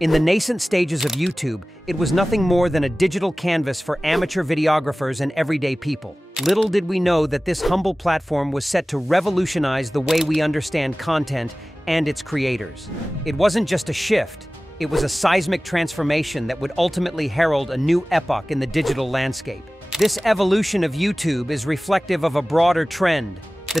In the nascent stages of YouTube, it was nothing more than a digital canvas for amateur videographers and everyday people. Little did we know that this humble platform was set to revolutionize the way we understand content and its creators. It wasn't just a shift, it was a seismic transformation that would ultimately herald a new epoch in the digital landscape. This evolution of YouTube is reflective of a broader trend, the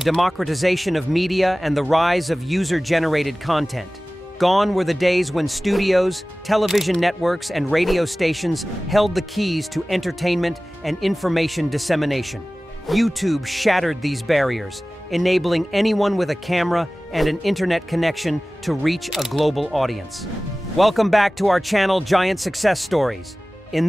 democratization of media and the rise of user-generated content. Gone were the days when studios, television networks, and radio stations held the keys to entertainment and information dissemination. YouTube shattered these barriers, enabling anyone with a camera and an internet connection to reach a global audience. Welcome back to our channel Giant Success Stories. In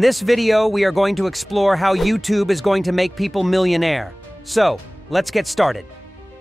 this video, we are going to explore how YouTube is going to make people millionaire. So, let's get started.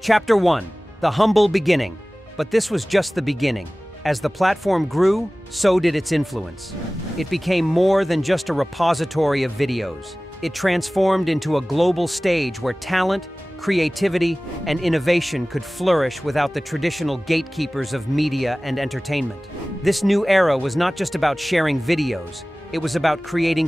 Chapter 1 The Humble Beginning. But this was just the beginning. As the platform grew, so did its influence. It became more than just a repository of videos. It transformed into a global stage where talent, creativity, and innovation could flourish without the traditional gatekeepers of media and entertainment. This new era was not just about sharing videos, it was about creating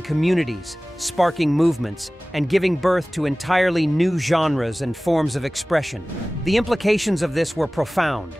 communities, sparking movements, and giving birth to entirely new genres and forms of expression. The implications of this were profound.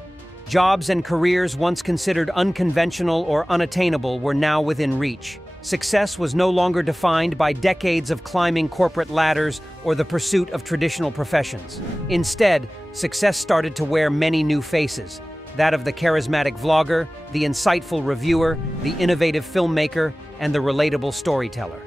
Jobs and careers once considered unconventional or unattainable were now within reach. Success was no longer defined by decades of climbing corporate ladders or the pursuit of traditional professions. Instead, success started to wear many new faces. That of the charismatic vlogger, the insightful reviewer, the innovative filmmaker, and the relatable storyteller.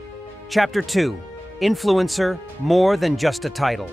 Chapter 2 Influencer More Than Just a Title.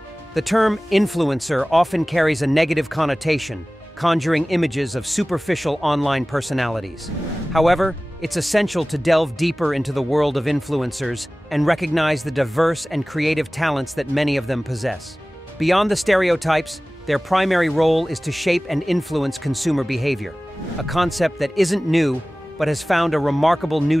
The term influencer often carries a negative connotation, conjuring images of superficial online personalities. However, it's essential to delve deeper into the world of influencers and recognize the diverse and creative talents that many of them possess. Beyond the stereotypes, their primary role is to shape and influence consumer behavior, a concept that isn't new but has found a remarkable new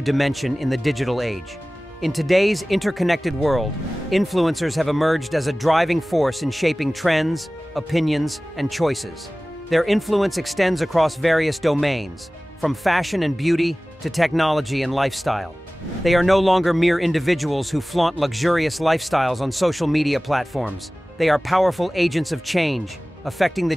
dimension in the digital age. In today's interconnected world, influencers have emerged as a driving force in shaping trends, opinions, and choices. Their influence extends across various domains, from fashion and beauty to technology and lifestyle. They are no longer mere individuals who flaunt luxurious lifestyles on social media platforms. They are powerful agents of change, affecting the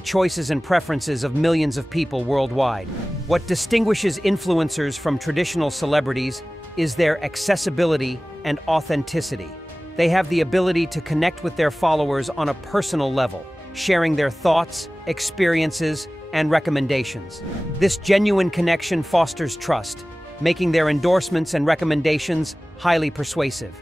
choices and preferences of millions of people worldwide. What distinguishes influencers from traditional celebrities is their accessibility and authenticity. They have the ability to connect with their followers on a personal level, sharing their thoughts, experiences, and recommendations. This genuine connection fosters trust, making their endorsements and recommendations highly persuasive.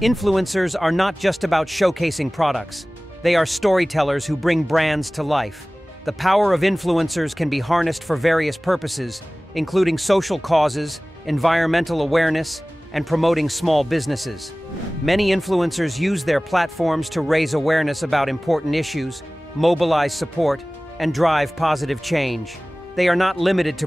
Influencers are not just about showcasing products. They are storytellers who bring brands to life. The power of influencers can be harnessed for various purposes, including social causes, environmental awareness, and promoting small businesses. Many influencers use their platforms to raise awareness about important issues, mobilize support, and drive positive change. They are not limited to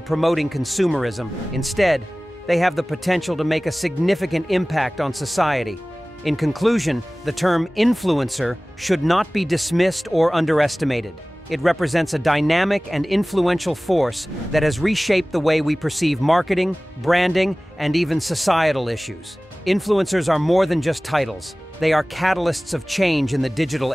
promoting consumerism. Instead, they have the potential to make a significant impact on society. In conclusion, the term influencer should not be dismissed or underestimated. It represents a dynamic and influential force that has reshaped the way we perceive marketing, branding, and even societal issues. Influencers are more than just titles. They are catalysts of change in the digital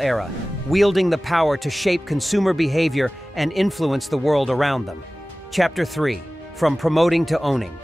era, wielding the power to shape consumer behavior and influence the world around them. Chapter 3 From Promoting to Owning.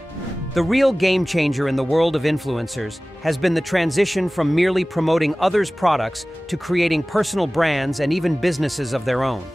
The real game changer in the world of influencers has been the transition from merely promoting others' products to creating personal brands and even businesses of their own.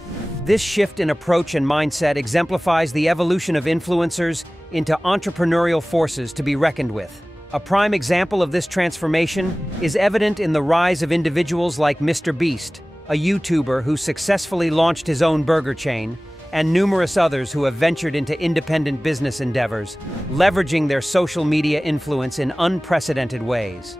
This shift in approach and mindset exemplifies the evolution of influencers into entrepreneurial forces to be reckoned with. A prime example of this transformation is evident in the rise of individuals like Mr. Beast, a YouTuber who successfully launched his own burger chain, and numerous others who have ventured into independent business endeavors, leveraging their social media influence in unprecedented ways.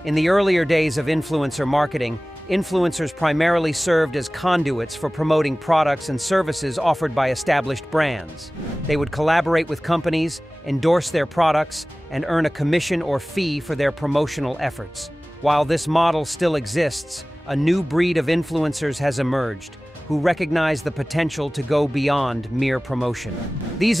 In the earlier days of influencer marketing, influencers primarily served as conduits for promoting products and services offered by established brands. They would collaborate with companies, endorse their products, and earn a commission or fee for their promotional efforts. While this model still exists, a new breed of influencers has emerged, who recognize the potential to go beyond mere promotion. These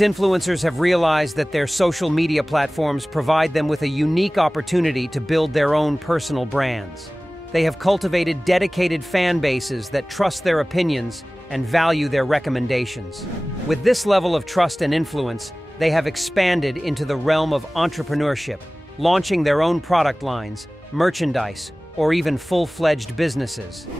influencers have realized that their social media platforms provide them with a unique opportunity to build their own personal brands. They have cultivated dedicated fan bases that trust their opinions and value their recommendations. With this level of trust and influence, they have expanded into the realm of entrepreneurship, launching their own product lines, merchandise, or even full-fledged businesses.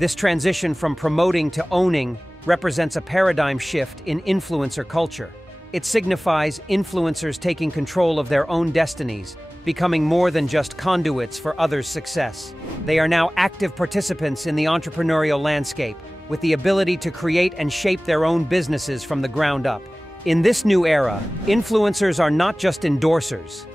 This transition from promoting to owning represents a paradigm shift in influencer culture. It signifies influencers taking control of their own destinies, becoming more than just conduits for others' success. They are now active participants in the entrepreneurial landscape, with the ability to create and shape their own businesses from the ground up. In this new era, influencers are not just endorsers,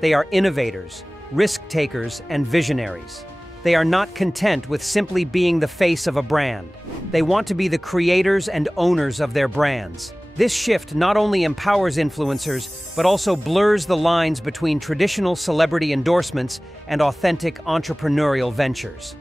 they are innovators, risk takers, and visionaries. They are not content with simply being the face of a brand. They want to be the creators and owners of their brands. This shift not only empowers influencers, but also blurs the lines between traditional celebrity endorsements and authentic entrepreneurial ventures.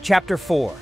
Chapter 4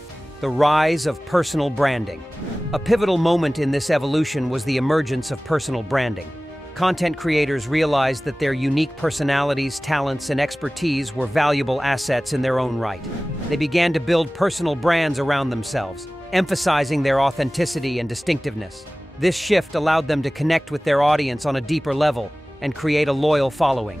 The Rise of Personal Branding. A pivotal moment in this evolution was the emergence of personal branding. Content creators realized that their unique personalities, talents, and expertise were valuable assets in their own right. They began to build personal brands around themselves, emphasizing their authenticity and distinctiveness. This shift allowed them to connect with their audience on a deeper level and create a loyal following.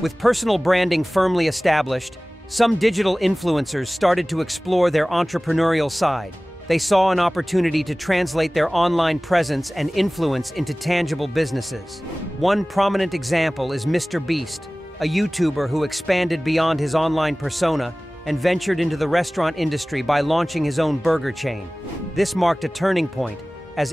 With personal branding firmly established, some digital influencers started to explore their entrepreneurial side, they saw an opportunity to translate their online presence and influence into tangible businesses. One prominent example is Mr. Beast, a YouTuber who expanded beyond his online persona and ventured into the restaurant industry by launching his own burger chain. This marked a turning point as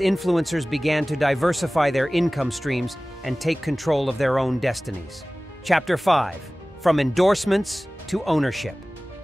influencers began to diversify their income streams and take control of their own destinies. Chapter 5 From Endorsements to Ownership.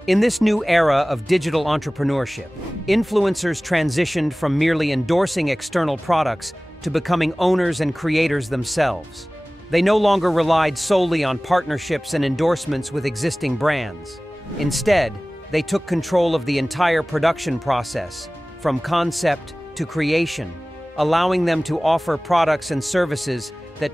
In this new era of digital entrepreneurship, influencers transitioned from merely endorsing external products to becoming owners and creators themselves. They no longer relied solely on partnerships and endorsements with existing brands. Instead, they took control of the entire production process, from concept to creation, allowing them to offer products and services that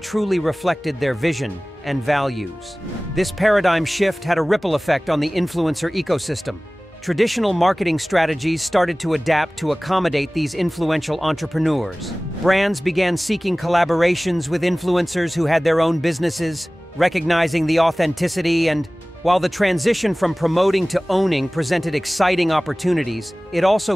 truly reflected their vision and values. This paradigm shift had a ripple effect on the influencer ecosystem. Traditional marketing strategies started to adapt to accommodate these influential entrepreneurs. Brands began seeking collaborations with influencers who had their own businesses, recognizing the authenticity and while the transition from promoting to owning presented exciting opportunities, it also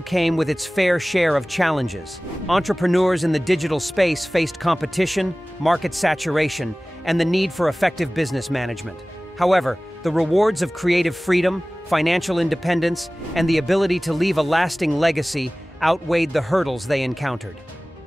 came with its fair share of challenges. Entrepreneurs in the digital space faced competition, market saturation, and the need for effective business management. However, the rewards of creative freedom, financial independence, and the ability to leave a lasting legacy outweighed the hurdles they encountered.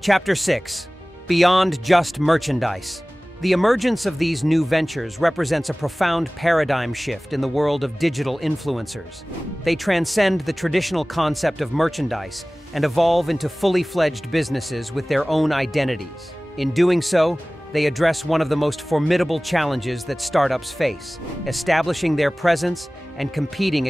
Chapter 6 Beyond Just Merchandise the emergence of these new ventures represents a profound paradigm shift in the world of digital influencers. They transcend the traditional concept of merchandise and evolve into fully fledged businesses with their own identities. In doing so, they address one of the most formidable challenges that startups face, establishing their presence and competing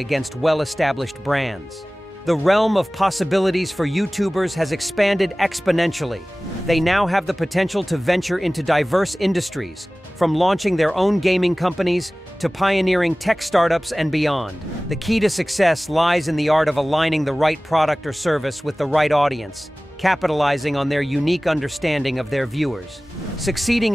against well-established brands. The realm of possibilities for YouTubers has expanded exponentially. They now have the potential to venture into diverse industries, from launching their own gaming companies to pioneering tech startups and beyond. The key to success lies in the art of aligning the right product or service with the right audience, capitalizing on their unique understanding of their viewers. Succeeding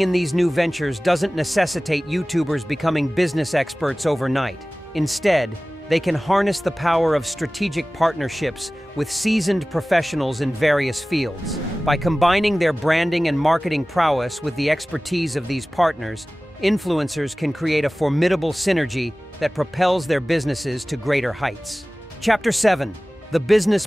in these new ventures doesn't necessitate YouTubers becoming business experts overnight. Instead, they can harness the power of strategic partnerships with seasoned professionals in various fields. By combining their branding and marketing prowess with the expertise of these partners, influencers can create a formidable synergy that propels their businesses to greater heights. Chapter 7 The Business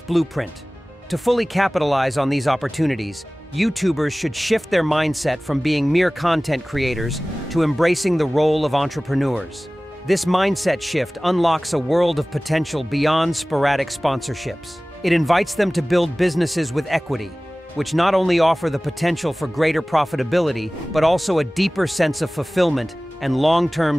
Blueprint. To fully capitalize on these opportunities, YouTubers should shift their mindset from being mere content creators to embracing the role of entrepreneurs. This mindset shift unlocks a world of potential beyond sporadic sponsorships. It invites them to build businesses with equity, which not only offer the potential for greater profitability, but also a deeper sense of fulfillment and long-term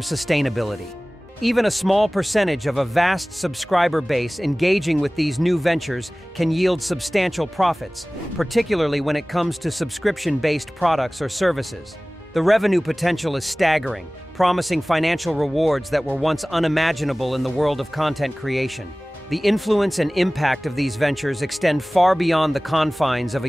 sustainability. Even a small percentage of a vast subscriber base engaging with these new ventures can yield substantial profits, particularly when it comes to subscription-based products or services. The revenue potential is staggering, promising financial rewards that were once unimaginable in the world of content creation. The influence and impact of these ventures extend far beyond the confines of a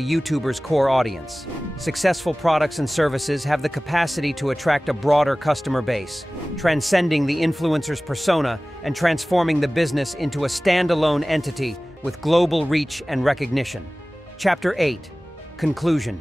YouTuber's core audience. Successful products and services have the capacity to attract a broader customer base, transcending the influencer's persona and transforming the business into a standalone entity with global reach and recognition. Chapter 8 Conclusion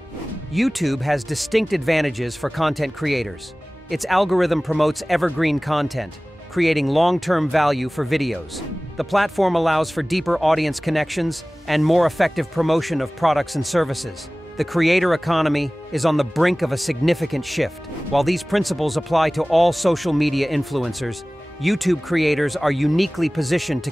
YouTube has distinct advantages for content creators. Its algorithm promotes evergreen content, creating long-term value for videos. The platform allows for deeper audience connections and more effective promotion of products and services. The creator economy is on the brink of a significant shift. While these principles apply to all social media influencers, YouTube creators are uniquely positioned to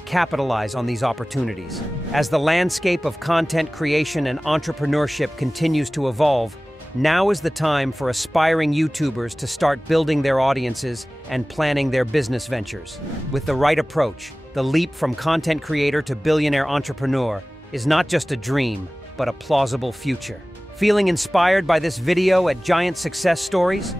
capitalize on these opportunities. As the landscape of content creation and entrepreneurship continues to evolve, now is the time for aspiring YouTubers to start building their audiences and planning their business ventures. With the right approach, the leap from content creator to billionaire entrepreneur is not just a dream, but a plausible future. Feeling inspired by this video at Giant Success Stories?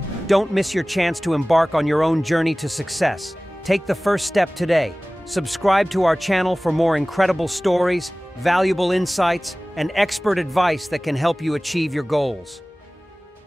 Don't miss your chance to embark on your own journey to success. Take the first step today. Subscribe to our channel for more incredible stories, valuable insights, and expert advice that can help you achieve your goals.